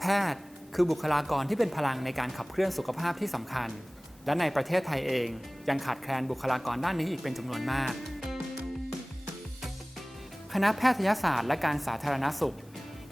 แพทย์คือบุคลากรที่เป็นพลังในการขับเคลื่อนสุขภาพที่สำคัญ และในประเทศไทยเองยังขาดแคลนบุคลากรด้านนี้อีกเป็นจำนวนมาก คณะแพทยศาสตร์และการสาธารณสุข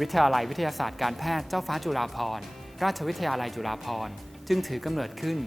วิทยาลัยวิทยาศาสตร์การแพทย์เจ้าฟ้าจุฬาภรณ์ราชวิทยาลัยจุฬาภรณ์จึงถือกำเนิดขึ้น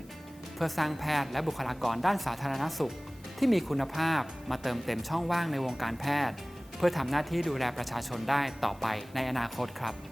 เพื่อสร้างแพทย์และบุคลากรด้านสาธารณสุข ที่มีคุณภาพมาเติมเต็มช่องว่างในวงการแพทย์ เพื่อทำหน้าที่ดูแลประชาชนได้ต่อไปในอนาคตครับ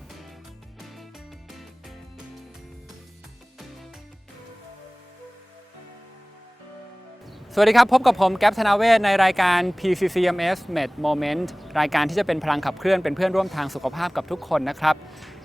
สวัสดีครับ พบกับผมแก๊ปธนาเวศในรายการ PCCMS Med Moment รายการที่จะเป็นพลังขับเคลื่อนเป็นเพื่อนร่วมทางสุขภาพกับทุกคนนะครับ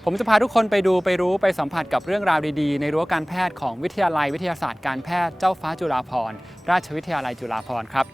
ผมจะพาทุกคนไปดูไปรู้ไปสัมผัสกับเรื่องราวดีๆ ในรั้วการแพทย์ของวิทยาลัยวิทยาศาสตร์การแพทย์เจ้าฟ้าจุฬาภรณ์ราชวิทยาลัยจุฬาภรณ์ครับ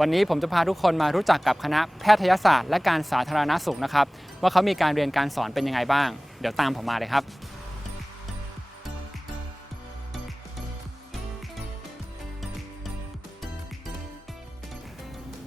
วันนี้ผมจะพาทุกคนมารู้จักกับคณะแพทยศาสตร์และการสาธารณสุขนะครับว่าเขามีการเรียนการสอนเป็นยังไงบ้าง เดี๋ยวตามผมมาเลยครับ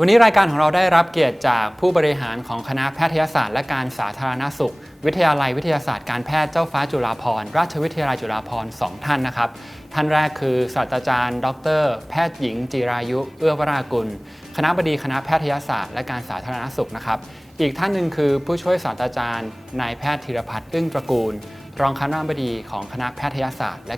วันนี้รายการของเราได้รับเกียรติจากผู้บริหารของคณะแพทยศาสตร์และการสาธารณสุข วิทยาลัยวิทยาศาสตร์การแพทย์เจ้าฟ้าจุฬาภรณ์ราชวิทยาลัยจุฬาภรณ์สองท่านนะครับ ท่านแรกคือศาสตราจารย์ ดร แพทย์หญิง จิรายุ เอื้อวรากุล คณะบดีคณะแพทยศาสตร์และการสาธารณสุขนะครับ อีกท่านหนึ่งคือผู้ช่วยศาสตราจารย์นายแพทย์ธีรพัฒน์อึ้งตระกูล รองคณะบดีของคณะแพทยศาสตร์ และ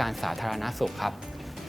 การสาธารณสุขครับ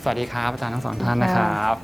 สวัสดีครับอาจารย์ทั้งสองท่านนะครับ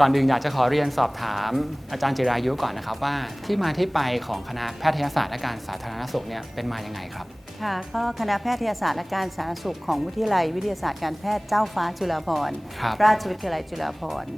ก่อนอื่นอยากจะขอเรียนสอบถามอาจารย์จิรายุก่อนนะครับว่าที่มาที่ไปของคณะแพทยศาสตร์และการสาธารณสุขเนี่ยเป็นมาอย่างไงครับ ค่ะก็คณะแพทยศาสตร์และการสาธารณสุขของวิทยาลัยวิทยาศาสตร์การแพทย์เจ้าฟ้าจุฬาภรณ์ครับ ราชวิทยาลัยจุฬาภรณ์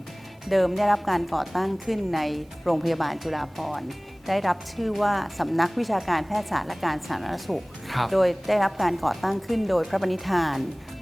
เดิมได้รับการก่อตั้งขึ้นในโรงพยาบาลจุฬาภรณ์ได้รับชื่อว่าสำนักวิชาการแพทยศาสตร์และการสาธารณสุข ครับ โดยได้รับการก่อตั้งขึ้นโดยพระบัญชา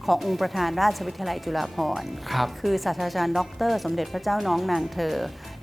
ขององค์ประธานราชวิทยาลัยจุฬาภรณ์ครับ คือศาสตราจารย์ดอกเตอรสมเด็จพระเจ้าน้องนางเธอ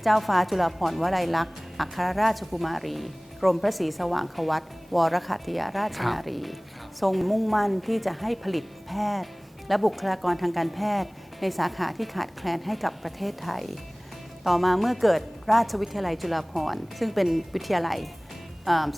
เจ้าฟ้าจุฬาภรณ์วลัยลักษณ์อัครราชกุมารี กรมพระศรีสว่างควัตวรคัตยราชนารี ทรงมุ่งมั่นที่จะให้ผลิตแพทย์ และบุคลากรทางการแพทย์ ในสาขาที่ขาดแคลนให้กับประเทศไทย ต่อมาเมื่อเกิดราชวิทยาลัยจุฬาภรณ์ซึ่งเป็นวิทยาลัยเอ่อ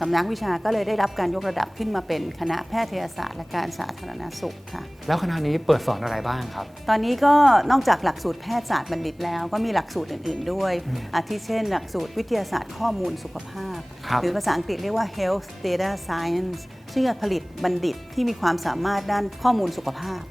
สำนักวิชาก็เลยได้รับการยกระดับขึ้นมาเป็นคณะแพทยศาสตร์และการสาธารณสุขค่ะ แล้วคณะนี้เปิดสอนอะไรบ้างครับ ตอนนี้ก็นอกจากหลักสูตรแพทยศาสตร์บัณฑิตแล้ว ก็มีหลักสูตรอื่น ๆ ด้วย อาทิเช่น หลักสูตรวิทยาศาสตร์ข้อมูลสุขภาพครับหรือภาษาอังกฤษเรียกว่า health data science ซึ่งจะผลิตบัณฑิตที่มีความสามารถด้านข้อมูลสุขภาพ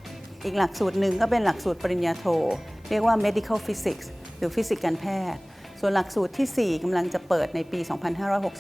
อีกหลักสูตรหนึ่งก็เป็นหลักสูตรปริญญาโท เรียกว่า medical physics หรือฟิสิกส์การแพทย์ ส่วนหลักสูตรทีสี่4กำลังจะเปิดในปี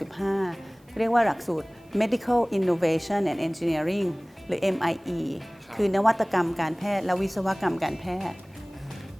2565 เรียกว่าหลักสูตร medical innovation and engineering หรือ MIE คือนวัตกรรมการแพทย์และวิศวกรรมการแพทย์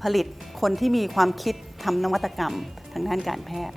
ผลิตคนที่มีความคิดทำนวัตกรรมทางด้านการแพทย์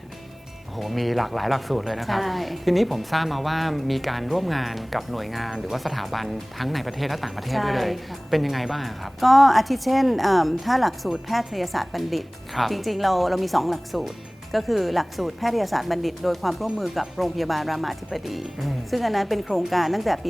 โอ้โหมีหลากหลายหลักสูตรเลยนะครับ ใช่ ทีนี้ผมทราบมาว่ามีการร่วมงานกับหน่วยงาน หรือว่าสถาบันทั้งในประเทศและต่างประเทศด้วยเลย ใช่ค่ะ เป็นยังไงบ้างครับ ก็อาทิเช่นเอิ่มถ้าหลักสูตรแพทยศาสตร์บัณฑิต ครับ จริงๆ เราเรามี 2 หลักสูตร ก็คือหลักสูตรแพทยศาสตร์บัณฑิต โดยความร่วมมือกับโรงพยาบาลรามาธิบดี อืม ซึ่งอันนั้นเป็นโครงการตั้งแต่ปี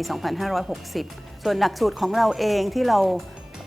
2560 ส่วนหลักสูตรของเราเองที่เรา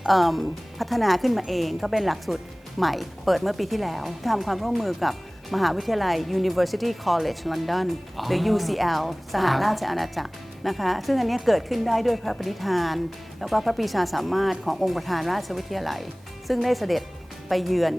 เอิ่มพัฒนาขึ้นมาเอง ก็เป็นหลักสูตรใหม่ เปิดเมื่อปีที่แล้วทำความร่วมมือกับ มหาวิทยาลัย University College London หรือ UCL สหราชอาณาจักรนะคะซึ่งอันเนี้ยเกิดขึ้นได้ด้วยพระปณิธาน แล้วก็พระปรีชาสามารถขององค์ประธานราชวิทยาลัย ซึ่งได้เสด็จไปเยือน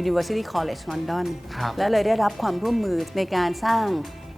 University College London ครับและเลยได้รับความร่วมมือในการสร้าง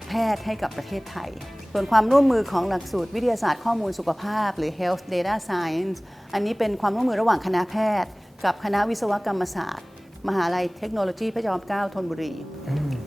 แพทย์ให้กับประเทศไทย ส่วนความร่วมมือของหลักสูตรวิทยาศาสตร์ข้อมูลสุขภาพ หรือ Health Data Science อันนี้เป็นความร่วมมือระหว่างคณะแพทย์ กับคณะวิศวกรรมศาสตร์ มหาลัยเทคโนโลยีพระจอมเกล้าธนบุรี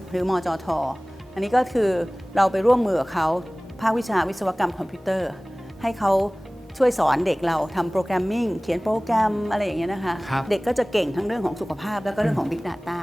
หรือมจทอันนี้ก็คือเราไปร่วมมือกับเขาภาควิชาวิศวกรรมคอมพิวเตอร์ ให้เขาช่วยสอนเด็กเราทำโปรแกรมมิ่งเขียนโปรแกรมอะไรอย่างเงี้ยนะคะ ครับเด็กก็จะเก่งทั้งเรื่องของสุขภาพแล้วก็เรื่องของ Big Data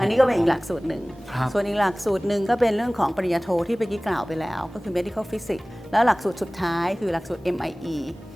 อันนี้ก็เป็นอีกหลักสูตรหนึ่ง ครับ ส่วนอีกหลักสูตรหนึ่งก็เป็นเรื่องของปริญญาโทที่ไปกี้กล่าวไปแล้ว ก็คือ medical physics แล้วหลักสูตรสุดท้ายคือหลักสูตร MIE เอ่อ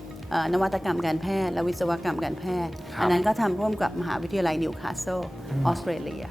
นวัตกรรมการแพทย์ และวิศวกรรมการแพทย์ครับอันนั้นก็ทำร่วมกับมหาวิทยาลัยนิวคาสเซิลออสเตรเลีย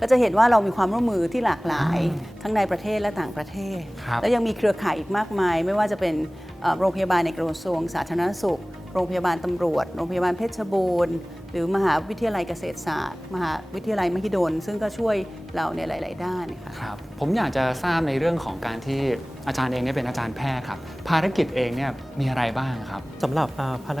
ก็จะเห็นว่าเรามีความร่วมมือที่หลากหลาย ทั้งในประเทศและต่างประเทศครับแล้วยังมีเครือข่ายอีกมากมาย ไม่ว่าจะเป็นเอ่อโรงพยาบาลในกระทรวงสาธารณสุข โรงพยาบาลตำรวจ โรงพยาบาลเพชรบูรณ์ หรือมหาวิทยาลัยเกษตรศาสตร์ มหาวิทยาลัยมหิดล ซึ่งก็ช่วยเราในหลาย ๆ ด้านค่ะครับผมอยากจะทราบในเรื่องของการที่อาจารย์เองเนี่ยเป็นอาจารย์แพทย์ครับ ภารกิจเองเนี่ยมีอะไรบ้างครับสำหรับอ่าภาร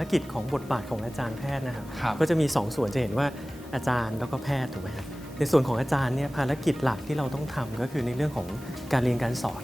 กิจของบทบาทของอาจารย์แพทย์นะครับครับก็จะมี 2 ส่วนจะเห็นว่าอาจารย์แล้วก็แพทย์ถูกไหมครับในส่วนของอาจารย์เนี่ยภารกิจหลักที่เราต้องทำก็คือในเรื่องของการเรียนการสอน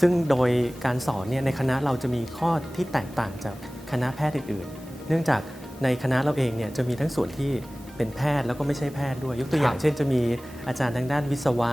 ซึ่งโดยการสอนเนี่ยในคณะเราจะมีข้อที่แตกต่างจากคณะแพทย์อื่นๆ เนื่องจาก ในคณะเราเองเนี่ยจะมีทั้งส่วนที่เป็นแพทย์แล้วก็ไม่ใช่แพทย์ด้วย ยกตัวอย่างครับเช่นจะมีอาจารย์ทางด้านวิศวะ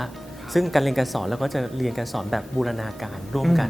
ซึ่งการเรียนการสอนเราก็จะเรียนการสอนแบบบูรณาการร่วมกัน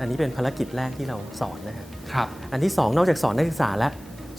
อันนี้เป็นภารกิจแรกที่เราสอนนะครับครับอันที่ 2 นอกจากสอนนักศึกษาแล้ว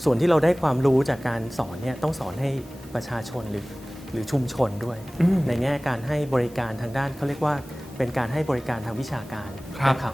ส่วนที่เราได้ความรู้จากการสอนเนี่ยต้องสอนให้ประชาชนหรือหรือชุมชนด้วยอืมในแง่การให้บริการทางด้านเขาเรียกว่าเป็นการให้บริการทางวิชาการครับนะครับ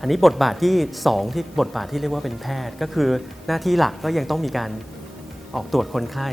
อันนี้บทบาทที่ 2 ที่บทบาทที่เรียกว่าเป็นแพทย์ ก็คือหน้าที่หลักก็ยังต้องมีการออกตรวจคนไข้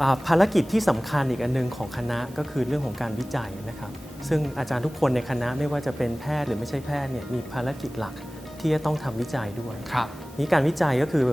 อ่าภารกิจที่สำคัญอีกอันหนึงของคณะก็คือเรื่องของการวิจัยนะครับ ซึ่งอาจารย์ทุกคนในคณะไม่ว่าจะเป็นแพทย์หรือไม่ใช่แพทย์เนี่ยมีภารกิจหลักที่จะต้องทำวิจัยด้วยครับนี้การวิจัยก็คือ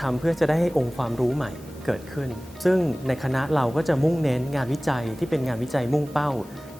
ทำเพื่อจะได้ให้องค์ความรู้ใหม่เกิดขึ้น ซึ่งในคณะเราก็จะมุ่งเน้นงานวิจัยที่เป็นงานวิจัยมุ่งเป้า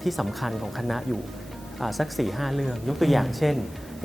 ที่สำคัญของคณะอยู่อ่าสัก4ีหเรื่องยกตัวอย่างเช่น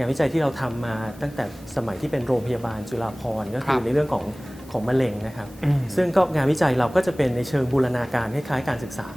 งานวิจัยที่เราทำมาตั้งแต่สมัยที่เป็นโรงพยาบาลจุฬาภรณ์ก็คืคอรับในเรื่องของของมะเร็งนะครับอืมซึ่งก็งานวิจัยเราก็จะเป็นในเชิงบูรณาการคล้ายๆการศึกษา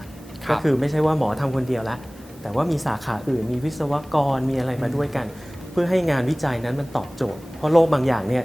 ครับก็คือไม่ใช่ว่าหมอทำคนเดียวละ แต่ว่ามีสาขาอื่นมีวิศวกรมีอะไรมาด้วยกัน เพื่อให้งานวิจัยนั้นมันตอบโจทย์ เพราะโรคบางอย่างเนี่ย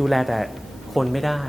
ดูแลแต่คนไม่ได้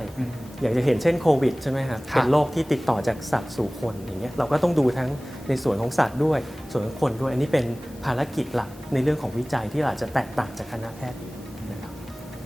อืมอย่างจะเห็นเช่นโควิดใช่ไหมครับครับเป็นโรคที่ติดต่อจากสัตว์สู่คนอย่างเงี้ยเราก็ต้องดูทั้งในส่วนของสัตว์ด้วย ส่วนของคนด้วย อันนี้เป็นภารกิจหลักในเรื่องของวิจัยที่อาจจะแตกต่างจากคณะแพทย์อีกนะครับ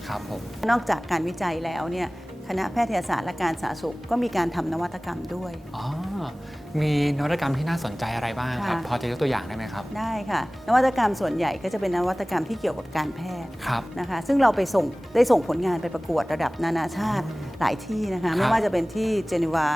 ครับผมนอกจากการวิจัยแล้วเนี่ย คณะแพทยศาสตร์และการสาธารณสุขก็มีการทำนวัตกรรมด้วย อ๋อ มีนวัตกรรมที่น่าสนใจอะไรบ้างครับ ค่ะ พอจะยกตัวอย่างได้ไหมครับ ได้ค่ะ นวัตกรรมส่วนใหญ่ก็จะเป็นนวัตกรรมที่เกี่ยวกับการแพทย์ครับ นะคะ ซึ่งเราไปส่งได้ส่งผลงานไปประกวดระดับนานาชาติหลายที่นะคะ ไม่ว่าจะเป็นที่เจนีวา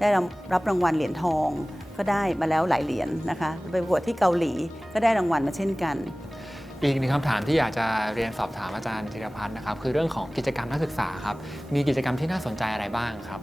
ได้รับรับรางวัลเหรียญทอง ก็ได้มาแล้วหลายเหรียญนะคะไปประกวดที่เกาหลีก็ได้รางวัลมาเช่นกัน อีกหนึ่งคำถามที่อยากจะเรียนสอบถามอาจารย์ธีรพัฒน์นะครับคือเรื่องของกิจกรรมนักศึกษาครับมีกิจกรรมที่น่าสนใจอะไรบ้างครับ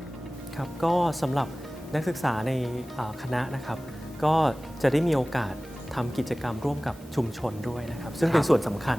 ครับก็สำหรับนักศึกษาในอ่าคณะนะครับ ก็จะได้มีโอกาสทำกิจกรรมร่วมกับชุมชนด้วยนะครับ ซึ่งเป็นครับส่วนสำคัญ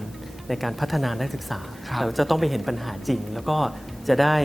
ในการพัฒนานักศึกษาครับเราจะต้องไปเห็นปัญหาจริง แล้วก็จะได้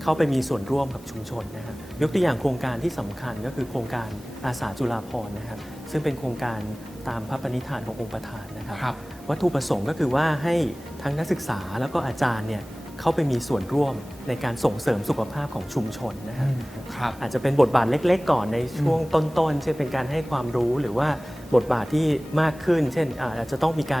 เข้าไปมีส่วนร่วมกับชุมชนนะครับยกตัวอย่างโครงการที่สำคัญก็คือโครงการอาสาจุฬาภรณ์นะครับ ซึ่งเป็นโครงการตามพระปณิธานขององค์ประธานนะครับครับ วัตถุประสงค์ก็คือว่าให้ทั้งนักศึกษาแล้วก็อาจารย์เนี่ยเข้าไปมีส่วนร่วมในการส่งเสริมสุขภาพของชุมชนนะครับครับอาจจะเป็นบทบาทเล็ก ๆ ก่อนในช่วงต้นๆเช่นเป็นการให้ความรู้หรือว่าบทบาทที่มากขึ้น เช่นอาอาจจะต้องมีกา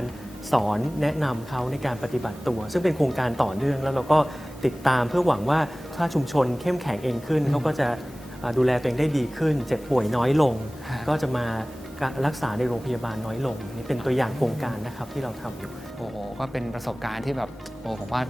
รสอนแนะนำเขาในการปฏิบัติตัว ซึ่งเป็นโครงการต่อเนื่องแล้วเราก็ติดตามเพื่อหวังว่าถ้าชุมชนเข้มแข็งเองขึ้นอืมเขาก็จะอ่าดูแลตัวเองได้ดีขึ้น เจ็บป่วยน้อยลงฮะก็จะมา การรักษาในโรงพยาบาลน้อยลงนี่เป็นตัวอย่างโครงการนะครับที่เราทำอยู่ โอ้โหก็เป็นประสบการณ์ที่แบบโอ้ผมว่า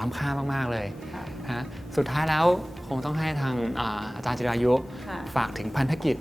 ล้ำค่ามากๆเลยค่ะฮะสุดท้ายแล้วคงต้องให้ทางอาอาจารย์จิรายุค่ะฝากถึงพันธกิจ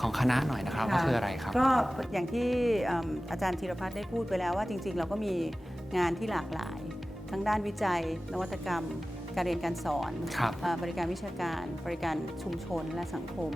ของคณะหน่อยนะครับว่าคืออะไรครับ ก็อย่างที่เอิ่มอาจารย์ธีรพัฒน์ได้พูดไปแล้วว่าจริง ๆ เราก็มีงานที่หลากหลาย ทั้งด้านวิจัย นวัตกรรม การเรียนการสอนครับเอ่อบริการวิชาการ บริการชุมชนและสังคม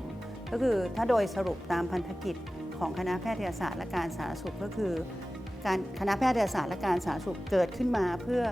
ก็คือถ้าโดยสรุปตามพันธกิจ ของคณะแพทยศาสตร์และการสาธารณสุขก็คือ การคณะแพทยศาสตร์และการสาธารณสุขเกิดขึ้นมาเพื่อ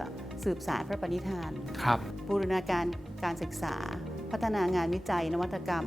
สืบสารพระปณิธาน ครับ บูรณาการการศึกษา พัฒนางานวิจัย นวัตกรรม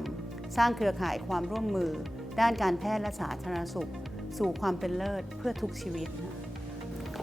สร้างเครือข่ายความร่วมมือ ด้านการแพทย์และสาธารณสุข สู่ความเป็นเลิศเพื่อทุกชีวิตค่ะ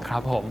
ครับผม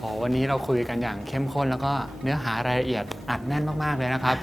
อ๋อวันนี้เราคุยกันอย่างเข้มข้นแล้วก็เนื้อหารายละเอียดอัดแน่นมากๆเลยนะครับ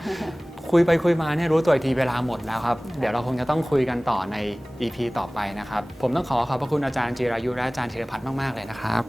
คุยไปคุยมาเนี่ยรู้ตัวอีกทีเวลาหมดแล้วครับ เดี๋ยวเราคงจะต้องคุยกันต่อใน EP ต่อไปนะครับ ผมต้องขอขอบพระคุณอาจารย์จิรายุและอาจารย์ธีรพัฒน์มาก ๆ เลยนะครับ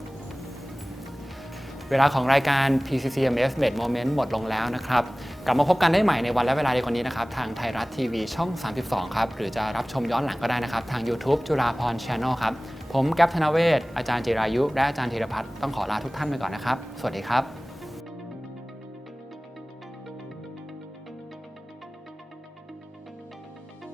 เวลาของรายการ PCCMS Med Moment หมดลงแล้วนะครับ กลับมาพบกันได้ใหม่ในวันและเวลาเดียวกันนี้นะครับ ทางไทยรัฐทีวีช่อง 32 ครับ หรือจะรับชมย้อนหลังก็ได้นะครับ ทาง YouTube จุฬาพร Channel ครับ ผมแก๊ปธนเวศอาจารย์จิรายุ และอาจารย์ธีรพัฒน์ต้องขอลาทุกท่านไปก่อนนะครับ สวัสดีครับ